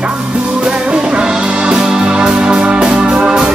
Kanpure una.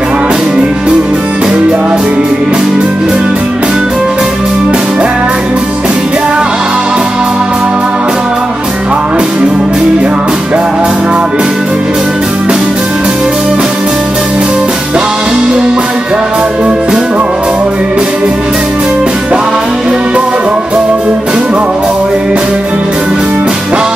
Gai ditu